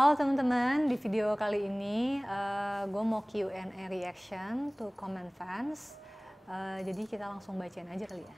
Halo teman-teman, di video kali ini uh, gue mau Q&A reaction to comment fans. Uh, jadi kita langsung bacain aja kali ya.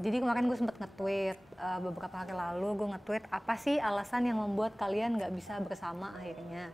Jadi kemarin gue sempet nge-tweet uh, beberapa hari lalu gue nge-tweet apa sih alasan yang membuat kalian nggak bisa bersama akhirnya.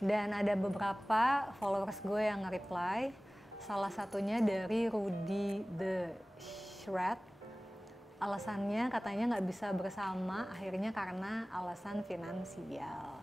Dan ada beberapa followers gue yang nge-reply. Salah satunya dari Rudy the Shred alasannya katanya nggak bisa bersama akhirnya karena alasan finansial.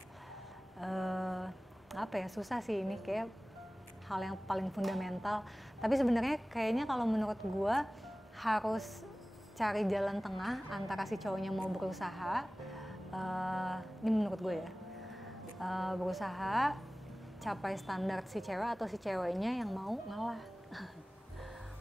Uh, apa ya susah sih ini kayak hal yang paling fundamental. Tapi sebenarnya kayaknya kalau menurut gue harus cari jalan tengah antara si cowoknya mau berusaha uh, ini menurut gue ya uh, berusaha capai standar si cewek atau si ceweknya yang mau ngalah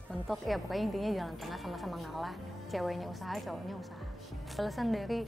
untuk ya pokoknya intinya jalan tengah sama-sama ngalah. Ceweknya usaha cowoknya usaha. Balasan dari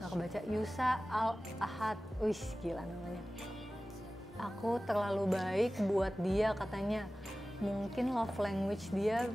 nggak kebaca Yusa Al Ahad wih gila namanya. Aku terlalu baik buat dia katanya. Mungkin love language dia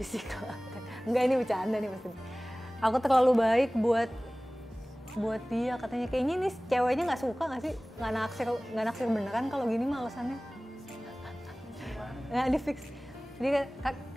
physical. Enggak ini bercanda nih pasti aku terlalu baik buat buat dia katanya. Kayaknya nih ceweknya nggak suka nggak sih? Nggak naksir nggak naksir beneran kalau gini mah alasannya. Nggak di fix. Jadi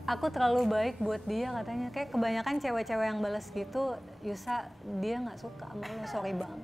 aku terlalu baik buat dia katanya. Kayak kebanyakan cewek-cewek yang balas gitu Yusa dia nggak suka sama lo sorry bang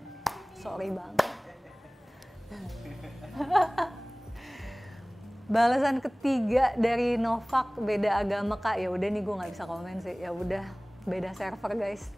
sorry bang balasan ketiga dari Novak beda agama kak. Ya udah nih gue nggak bisa komen sih. Ya udah beda server guys.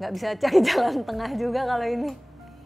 Nggak bisa cari jalan tengah juga kalau ini.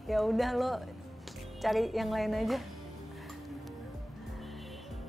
Ya udah lo cari yang lain aja.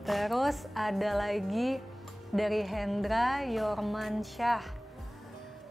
Terus ada lagi dari Hendra Yorman Syah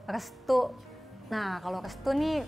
restu. Nah kalau restu nih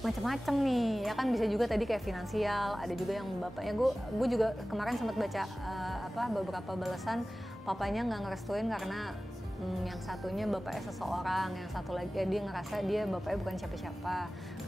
macam-macam nih ya kan bisa juga tadi kayak finansial ada juga yang bapaknya. Gue gue juga kemarin sempat baca uh, apa beberapa balasan papanya nggak ngerestuin karena hmm, yang satunya bapaknya seseorang yang satu lagi ya dia ngerasa dia bapaknya bukan siapa-siapa.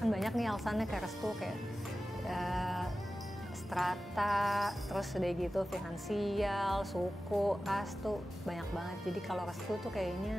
Kan banyak nih alasannya kayak restu kayak uh, strata, terus udah gitu finansial, suku, ras tuh banyak banget. Jadi kalau restu tuh kayaknya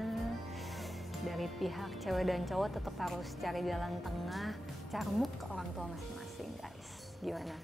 dari pihak cewek dan cowok tetap harus cari jalan tengah, carmuk ke orang tua masing-masing, guys. Gimana?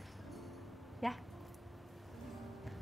Ya?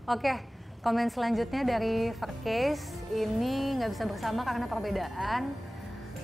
Oke, komen selanjutnya dari Vercase. Ini nggak bisa bersama karena perbedaan.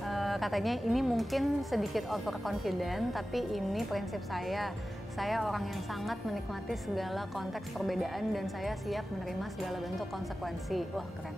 Uh, katanya ini mungkin sedikit overconfident, tapi ini prinsip saya saya orang yang sangat menikmati segala konteks perbedaan dan saya siap menerima segala bentuk konsekuensi. Wah, keren.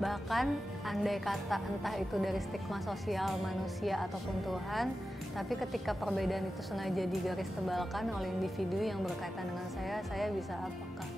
Bahkan andai kata entah itu dari stigma sosial manusia ataupun Tuhan, tapi ketika perbedaan itu sengaja digaris tebalkan oleh individu yang berkaitan dengan saya, saya bisa apakah?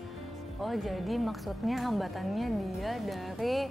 Oh, jadi maksudnya hambatannya dia dari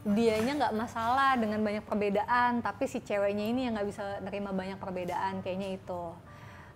dianya nggak masalah dengan banyak perbedaan, tapi si ceweknya ini yang nggak bisa nerima banyak perbedaan, kayaknya itu.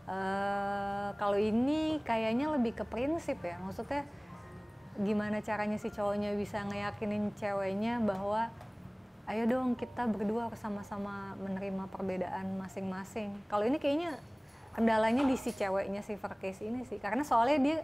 Uh, kalau ini kayaknya lebih ke prinsip ya, maksudnya gimana caranya si cowoknya bisa ngeyakinin ceweknya bahwa ayo dong kita berdua sama-sama menerima perbedaan masing-masing. Kalau ini kayaknya kendalanya di si ceweknya si Verkes ini sih, karena soalnya dia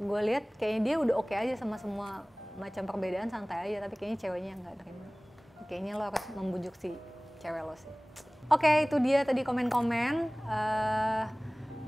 gue lihat kayaknya dia udah oke okay aja sama semua macam perbedaan santai aja, tapi kayaknya ceweknya nggak terima. Kayaknya lo harus membujuk si cewek lo sih. Oke, okay, itu dia tadi komen-komen. Uh,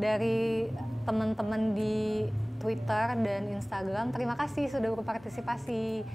dari teman-teman di Twitter dan Instagram. Terima kasih sudah berpartisipasi.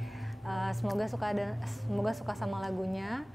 Uh, semoga suka dan semoga suka sama lagunya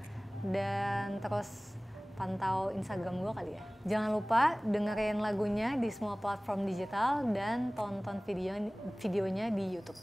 dan terus pantau Instagram gue kali ya. Jangan lupa dengerin lagunya di semua platform digital dan tonton video videonya di YouTube.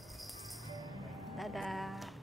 Dadah.